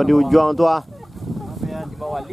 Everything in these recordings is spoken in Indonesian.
Sampai di ujung tu ah. Di bawah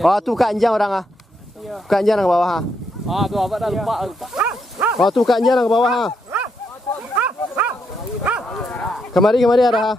Oh tu kat anjang orang ah. Kat anjang ke bawah ah. Ah tu apa dah lupa. Oh tu kat anjang ke bawah ah. Kemari kemari ada ah.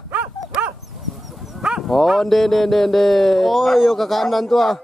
Oh nde nde nde nde. Oh yo ke kanan tu ah.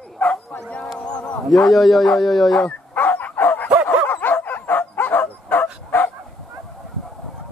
Yo yo yo yo yo yo yo.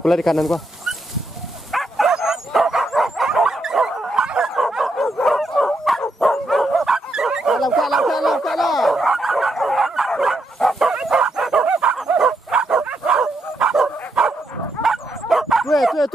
Pula di kanan gua.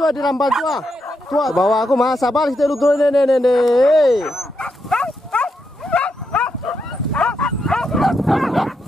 Tuh, tuh, tuh di ramban tu ah. Tuh, bawa aku mah sabar kita lu turun ne ne ne ne.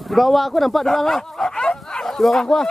Di bawah aku nampak dia ah. Di bawah aku ah.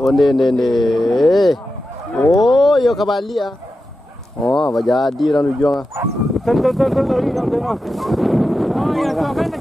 Oh ne ne ne. Oh, yo kembali ah. Oh, apa jadi orang ujung ah. Tul tul tul tul. Oh ya kan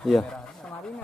Iya. Kemarin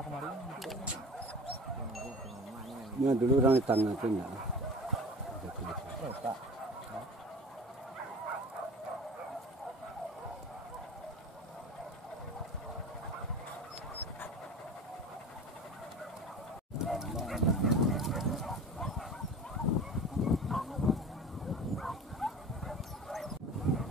kemarin. Ini dulu orang tanah itu enggak.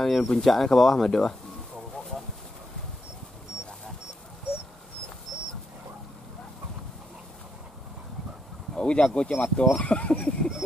Dan yang puncaknya ke bawah madu ah. Oh jago cek mata.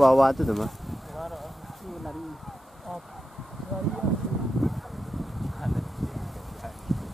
Oh, rakut bawah tu tu mah.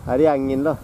Hari angin loh.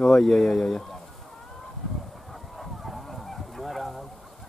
Oh iya iya iya iya.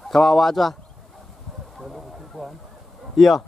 Ke bawah tu ah. Iya.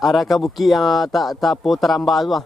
Arah ke bukit yang tak tak po terambah tu ah.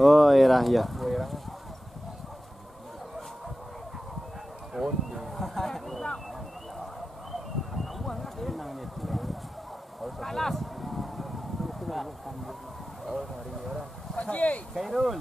Oh, iya ya. Alas. Paji. Khairul.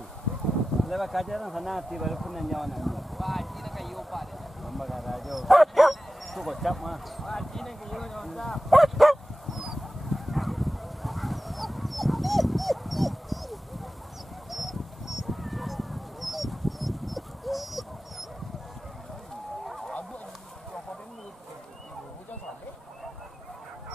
Lewat kajian orang sana tiba pun nyawa nak. Paji nak kayu pak. Lama kata aja. Tu kocap mah. Paji nak kayu nyonya.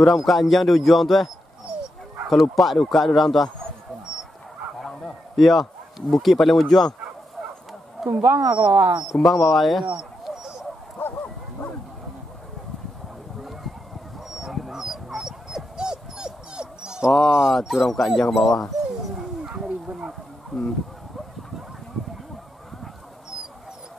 Tu orang buka anjang di ujung tu eh. Kalau lupa dia buka dia orang tu ah. Iya, bukit paling ujung. Tumbang ke bawah. Kumbang bawah ya. Wah, tu orang buka anjang ke bawah. Hmm.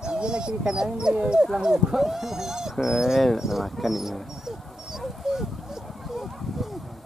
Dia nak kiri kanan dia pulang lupa. Eh, nak makan ni.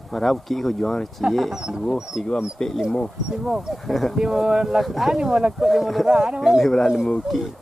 Marah bukit kau jual cie, dua, tiga, empat, lima. Lima. Lima lak. Ah lima lak. Lima. Ada Kali berapa lima bukit.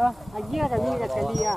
Iya. Lagi ada kali kali ya.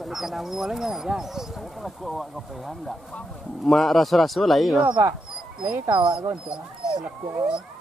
Kalau aja. Kalau kau awak kau payah tak? Mak rasu-rasu lah Iya ini. pak. Lagi kawak kau tu. Kalau kau.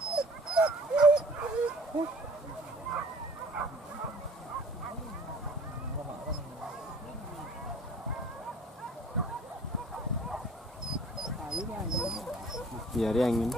Biar dia angin.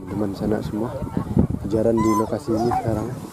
Teman sana semua kejaran di lokasi ini sekarang.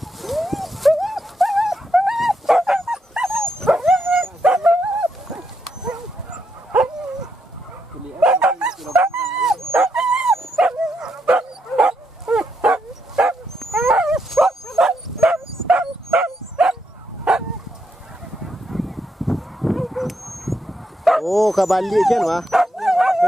Oh, kabalik kan wah.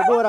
Ibu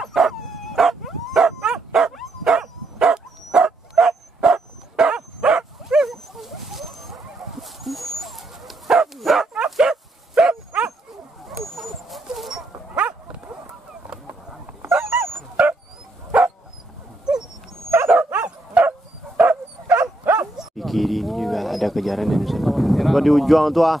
kiri ini juga ada kejaran dari sana. Gua di ujung tu ah.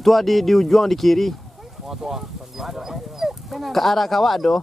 Di di di ujung di kiri. Ke arah kawak tu.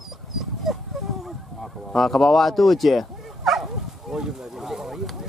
Ah, ke bawah tu je.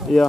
Ya.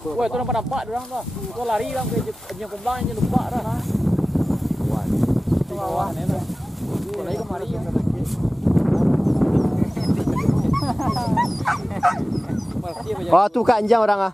Woi, tu nampak nampak dia orang tu. Tu lari orang ke dia kembang dia lupa dah. Tu bawah ni lari kemari. Masih aja. Oh, tu kat anjang orang ah.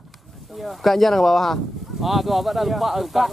Iya. Kat anjang bawah ah. Ah, tu apa dah lupa lupa.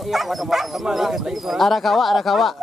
Kembali ke Arah kawak, arah kawak.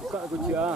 Buka kunci ah.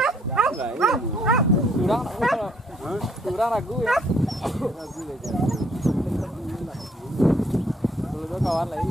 Ragu ya. Kawan lagi.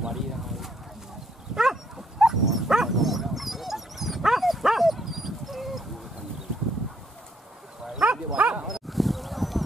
Mari dah.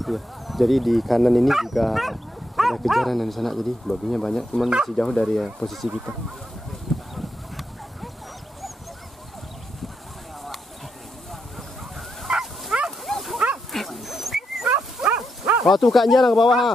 Ya. Jadi di kanan ini juga ada kejaran dari sana. Jadi babinya banyak, cuman masih jauh dari eh, posisi kita. Oh tu kat anjang ke bawah ha.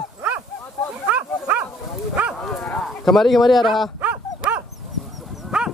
Kemari kemari ada ha.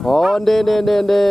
Oh, de de de de.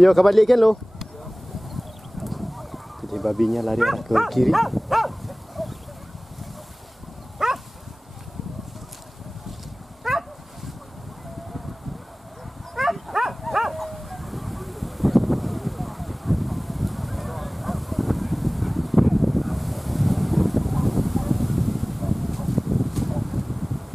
Yo, kembali kan lo. Jadi babinya lari ke kiri.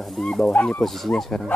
Udah di bawah ini posisinya sekarang.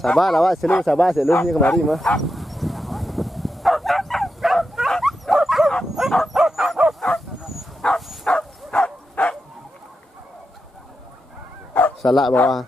Sabar lah, Wak. Selu, sabar, selunya kemari mah. Salak bawah.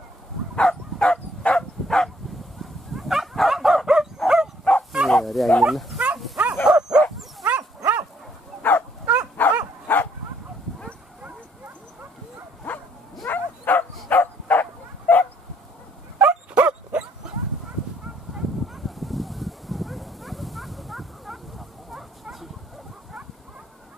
Ni ada angin lah.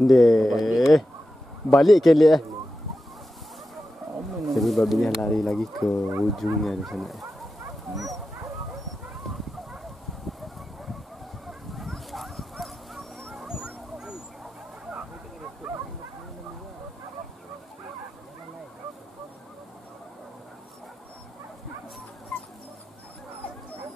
Deh. Balik ke lihat. Jadi babinya lari lagi ke ujungnya di sana.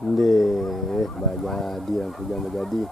Deh, jadi yang punya jadi.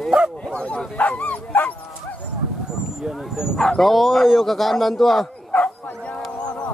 Iya nih sen. Kau yo ke kanan tu ah.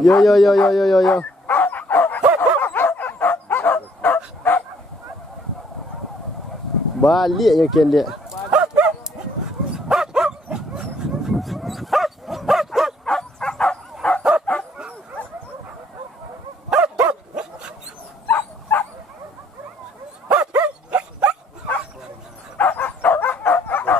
Yo yo yo yo yo yo yo. Balik je ken dia.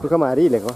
Kau kemari le kau.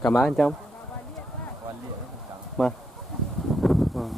Ke mana jam? Ma. Hmm.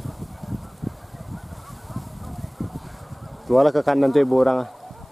Tuala ke kanan tu ibu orang ah.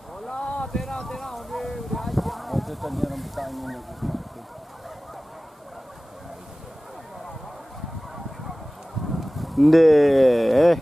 Olah, terang terang udah udah aja. Itu tadi rambutan ini. Ndeh.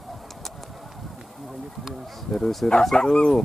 Seru seru seru.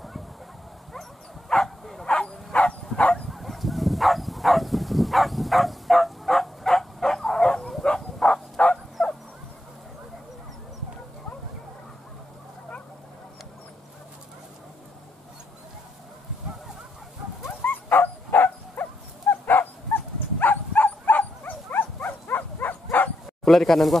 Pula di kanan gua.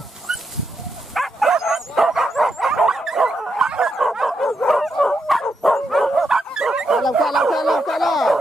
Kalam, kalam, kalam, kalam.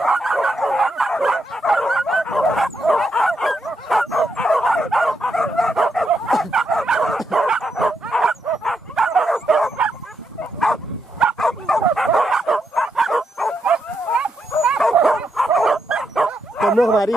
Kamu kemari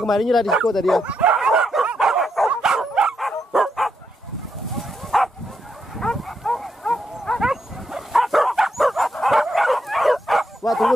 kemarin nyudah di tadi ya.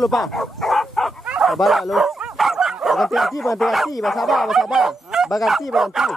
Wah, tunggu lupa. Sabar lah lu. Berganti hati, berganti hati. Bersabar, bersabar. Berganti, berganti.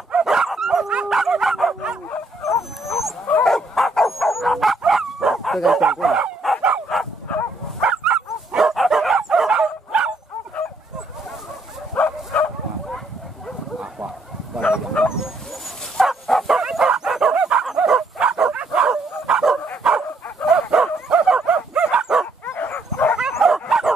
Berganti aku.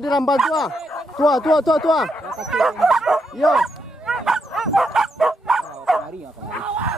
Di ramban tua. Tua, tua, tua, tua. Yo.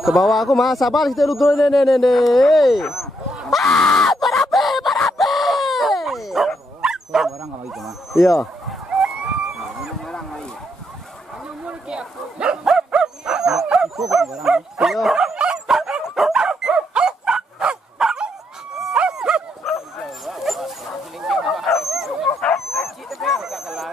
Ke bawah aku mah sabar kita lu turun nih nih nih. Ah, berapi, berapi. Orang. Iya. Orang.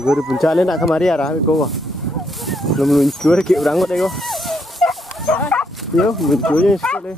Gue di puncak nak kemari arah kau. Belum muncul lagi orang kot kau. Yo, munculnya sekali.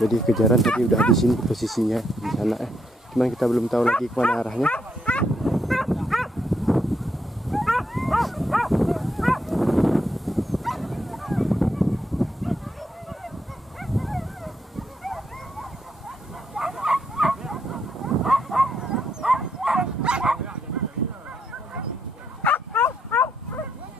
Jadi kejaran tadi udah di sini posisinya di sana eh. Cuman kita belum tahu lagi ke mana arahnya.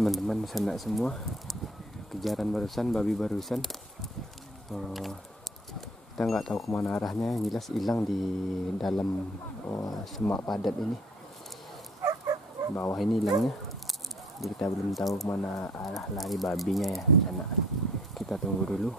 Teman-teman sana semua. Kejaran barusan babi barusan. Eh, kita nggak tahu ke mana arahnya. Yang jelas hilang di dalam eh, semak padat ini. Bawah ini hilangnya. Jadi kita belum tahu ke mana arah lari babinya ya sana kita tunggu dulu.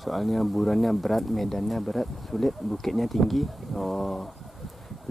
Soalnya buruannya berat medannya berat sulit bukitnya tinggi. Oh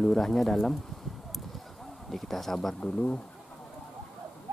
lurahnya dalam. Jadi kita sabar dulu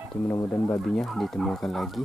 jadi mudah-mudahan babinya ditemukan lagi.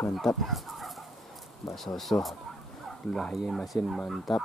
Mantap. Mbak Soso Lahya Masin mantap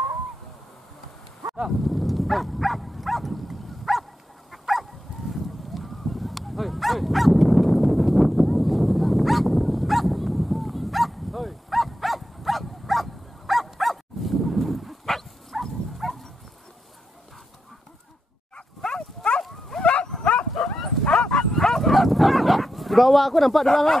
bawah aku nampak dua ah.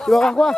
di bawah aku ah.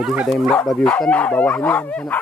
Jadi ada yang melihat babi hutan di bawah ini kan sana.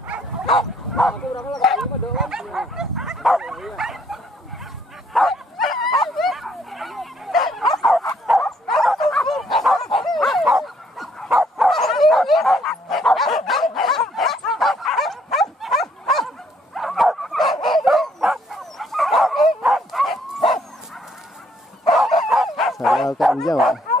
Saya kat jauh.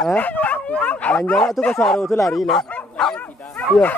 Hah? Anjang tu ke suara tu lari lah. Ya.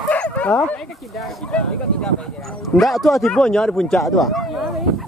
Ha? Enggak tu ati bonyo di puncak tu ah.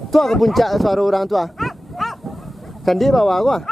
Tu ke puncak suara orang tu ah. Kan dia bawa aku ah.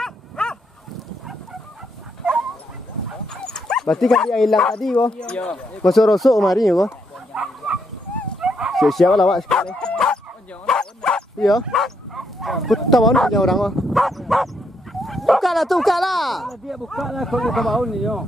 Berarti kan dia hilang tadi ko. Iya. Masuk rosok kemarin ko. Siap-siap lah awak sekali. Oh. Ya. Putar bau nak orang oh. Buka lah tu, buka lah. Dia buka lah kalau ke bawah ni yo.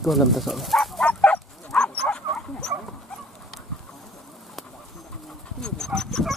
Kau dalam tas apa?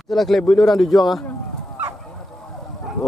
Itulah kelebu itu orang dijuang ah.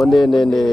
Oh ne ne ne.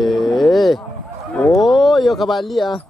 Oh, yo ke Bali ah.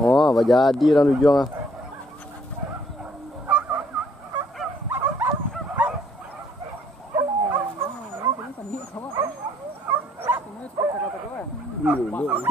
Oh, apa jadi orang dijuang ah.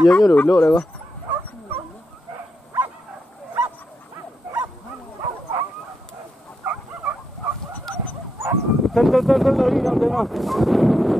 Iya nya dulu dah kau. Tel tel tel tel tel ni nak tengok.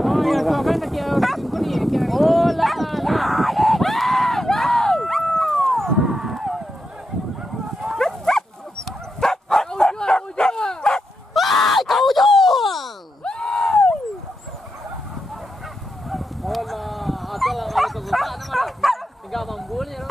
Oh, ya kau kan nak kira orang timur ni. Oh, lah, lah. Kau jual, kau jual. Ai, kau juang. Alah, asal lah kalau kau buka nama dah. Tinggal bambu ni. loh.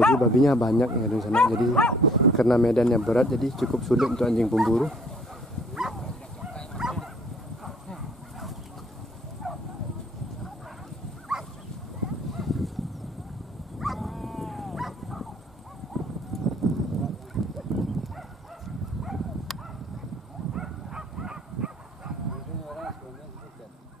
Jadi babinya banyak ya di sana. Jadi karena medannya berat jadi cukup sulit untuk anjing pemburu.